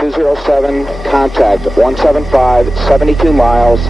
207, contact 175, 72 miles.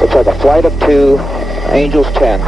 Looks like a flight of two, Angels 10.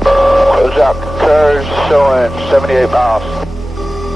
Close out curves showing 78 miles.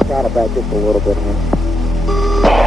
Got it back just a little bit here.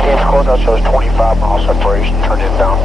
James closeout shows 25 miles separation. Turn it down.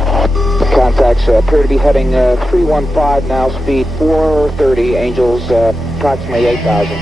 Contacts uh, appear to be heading uh, 315 now, speed 430, Angels uh, approximately 8,000.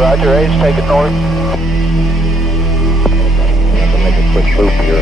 Roger, take it north. Quick loop here.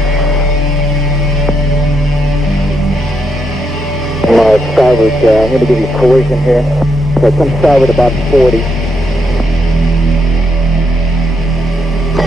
I'm uh, starboard, uh, I'm going to give you collision here. So come starboard about 40.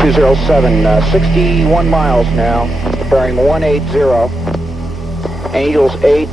207, uh, 61 miles now, bearing 180. Angels 8,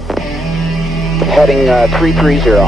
heading uh, 330.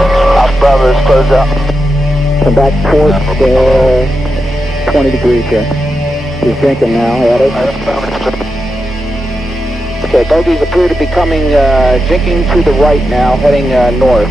Alpha Bravo is closed out. Come back port, uh, 20 degrees here. He's jinking now, at it. Okay, bogies appear to be coming, uh, jinking to the right now, heading uh, north.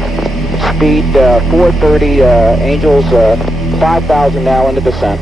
Speed uh, 430, uh, Angels uh, 5,000 now into the descent.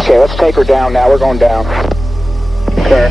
Okay, let's take her down now. We're going down. Okay.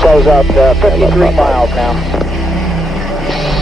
Slows up uh, 53 miles now.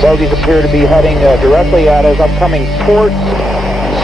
Bogies appear to be heading uh, directly at us. Upcoming port,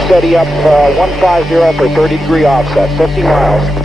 steady up uh, 150 for 30 degree offset, 50 miles.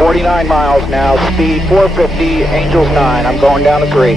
49 miles now, speed 450, Angels 9. I'm going down to 3.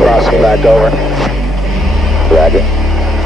Crossing back over. Roger.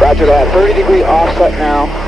Roger that. 30 degree offset now.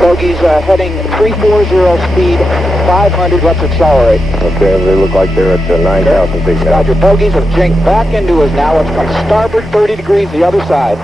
Bogies uh, heading 340 speed, 500. Let's accelerate. Okay, they look like they're at uh, 9,000 feet now. Roger. Bogies have jinked back into us now. Let's come starboard 30 degrees the other side.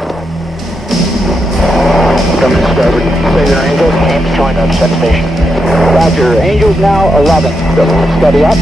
Coming starboard. Say their Angels. James, join up, set station. Roger. Angels now 11. Steady up.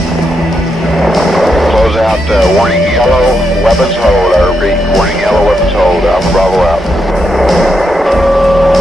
Close out, uh, warning yellow, weapons hold. I repeat, warning yellow, weapons hold. Alpha Bravo out.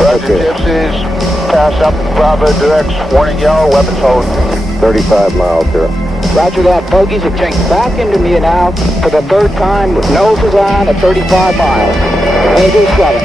Roger, Okay. Gypsies, pass up, Bravo directs, warning yellow, weapons hold. 35 miles here. Roger that. Bogies have changed back into me now for the third time. Nose is on at 35 miles. Angels 7.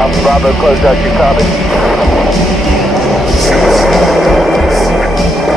Alpha Bravo, close out, your copy.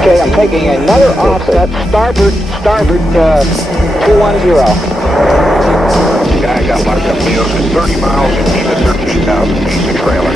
Okay, I'm taking another offset, starboard, starboard, uh, 210. Guy got marked up Leos at 30 miles and he's at 13,000 feet of trailer.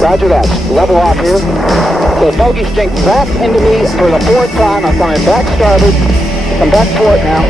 Roger that. Level off here. So bogies jinked back into me for the fourth time. I'm coming back starboard. Come back port now.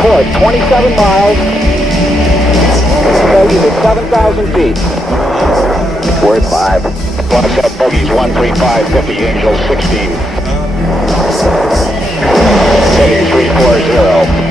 Port, 27 miles. Bogies at 7,000 feet. We're at 5. What's up, Bogies 13550, Angel 16. Heading 340.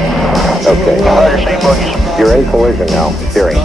Okay. Roger, same Bogies. You're in collision now. Steering.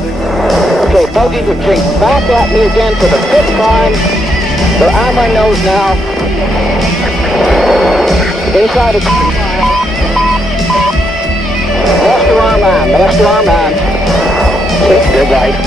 Okay, bogies have jinked back at me again for the fifth time. They're on my nose now. Inside of Master arm on, master arm on. Good light.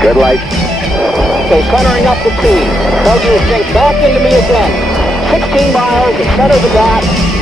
Good light. Okay, centering up the T. Bogey has jinked back into me again. 16 miles, the center of the gap.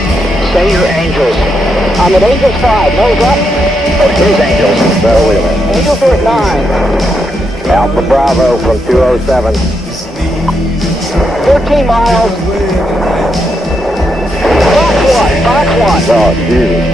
Say your angels. I'm at Angels 5, nose up. Oh, here's Angels. Now, wait a minute. Angels are at 9. Alpha Bravo from 207. 13 miles. Fox one, fox one. Oh, Jesus.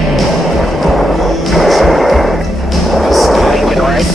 Right.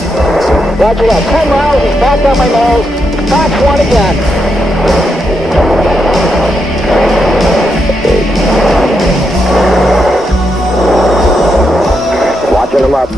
Roger that. 10 miles, he's back on my nose. Fox one again. Watching them up.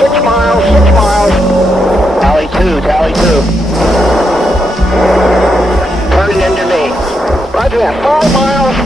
Six miles, six miles. Tally two, tally two. Turning into me. Roger that. Five miles.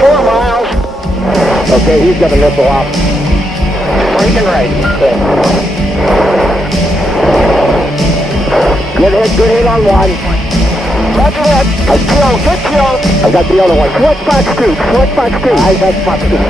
Four miles. Okay, he's got a missile off. Breaking right. Okay. Good hit, good hit on one. Roger that. Good kill, good kill. I've got the other one. Switch fox two, switch fox two. I got fox two.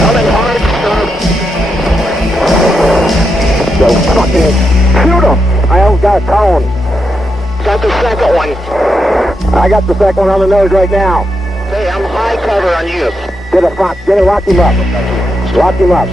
Coming hard, start. So fucking shoot him. I haven't got a cone. Got the second one. I got the second one on the nose right now. Hey, I'm high cover on you. Get a fox. Get a lock him up. Lock him up.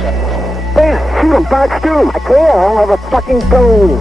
Man, shoot him, fox two. I can't. I don't have a fucking cone.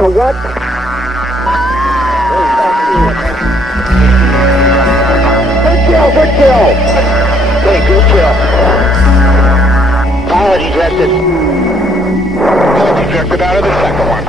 So what? Good kill, good kill. Hey, good kill. Pilot ejected. Ejected out of the second one.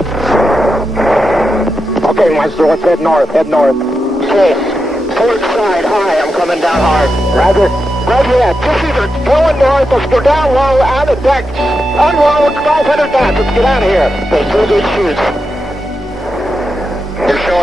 Okay, let's head north. Head north. Port side high. I'm coming down hard. Roger. Roger that. Just either going north, let's go down low, out of deck. Unload, 500 knots. Let's get out of here. Hey, two good shoots.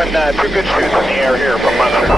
We're uh, two good shoots in the air here from Munster.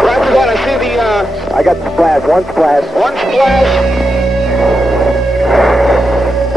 Roger that. I see the uh, I got the splash. One splash. one splash.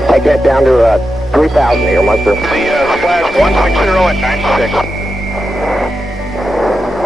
Take that down to uh, 3,000 here, Meister. The uh, splash 160 at 96.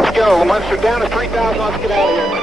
Let's go. Munster down to 3,000. Let's get out of here.